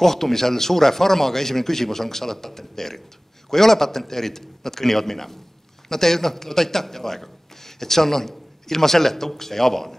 kohtumisel suure farmaga esimene küsimus on, kas sa oled patenteerinud. kui ei ole patenteerinud, nad kõnnivad minema. Nad ei, noh, ütlevad aitäh, tead aega. et see on, noh, ilma selleta uks ei avane.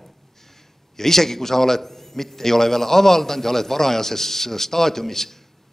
ja isegi, kui sa oled, mitte ei ole veel avaldanud ja oled varajases staadiumis,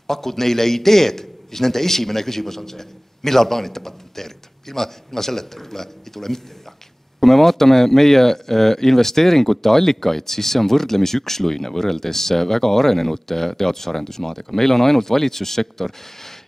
pakud neile ideed, siis nende esimene küsimus on see, millal plaanite patenteerida. ilma, ilma selleta ei tule, ei tule mitte midagi kui me vaatame meie äh, investeeringute allikaid, siis see on võrdlemisi üksluine võrreldes äh, väga arenenud äh, teadus-arendusmaadega. meil on ainult valitsussektor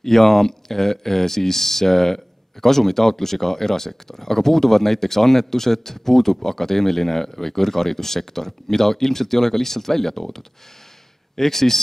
ja siis kasumitaotlusega erasektor, aga puuduvad näiteks annetused, puudub akadeemiline või kõrgharidussektor, mida ilmselt ei ole ka lihtsalt välja toodud. ehk siis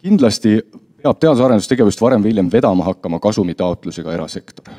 kindlasti peab teadus-arendustegevust varem või hiljem vedama hakkama kasumitaotlusega erasektor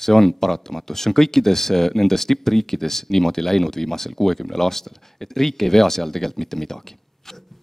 see on paratamatus, see on kõikides eh, nendes tippriikides niimoodi läinud viimasel kuuekümnel aastal, et riik ei vea seal tegelikult mitte midagi.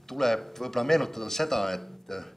tuleb võib-olla meenutada seda, et eh,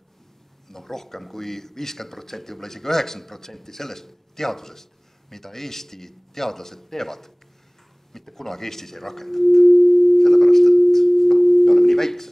noh, rohkem kui viiskümmend protsenti, võib-olla isegi üheksakümmend protsenti sellest teadusest, mida Eesti teadlased teevad, mitte kunagi Eestis ei rakendata. sellepärast, et noh, me oleme nii väiksed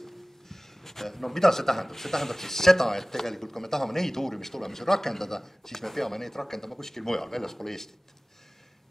no mida see tähendab, see tähendab siis seda, et tegelikult kui me tahame neid uurimistulemusi rakendada, siis me peame neid rakendama kuskil mujal, väljaspool Eestit.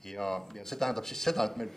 ja, ja see tähendab siis seda, et meil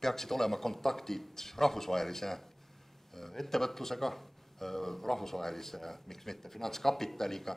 peaksid olema kontaktid rahvusvahelise äh, ettevõtlusega, äh, rahvusvahelise, miks mitte, finantskapitaliga,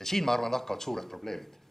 ja siin, ma arvan, hakkavad suured probleemid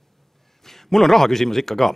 mul on rahaküsimus ikka ka.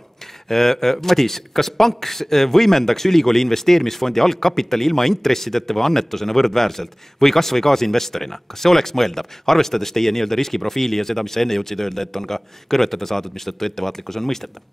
Äh, äh, Madis, kas pank äh, võimendaks ülikooli investeerimisfondi algkapitali ilma intressideta või annetusena võrdväärselt või kas või kaasinvestorina, kas see oleks mõeldav, arvestades teie nii-öelda riskiprofiili ja seda, mis sa enne jõudsid öelda, et on ka kõrvetada saadud, mistõttu ettevaatlikkus on mõistetav?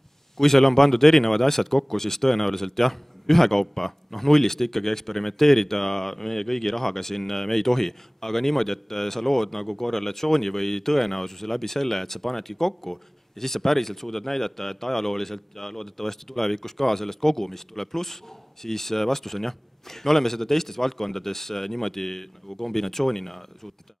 kui seal on pandud erinevad asjad kokku, siis tõenäoliselt jah, ühekaupa, noh nullist ikkagi eksperimenteerida meie kõigi rahaga siin me ei tohi. aga niimoodi, et sa lood nagu korrelatsiooni või tõenäosuse läbi selle, et sa panedki kokku ja siis sa päriselt suudad näidata, et ajalooliselt ja loodetavasti tulevikus ka sellest kogumist tuleb pluss, siis äh, vastus on jah. me oleme seda teistes valdkondades äh, niimoodi nagu kombinatsioonina suutnud teha.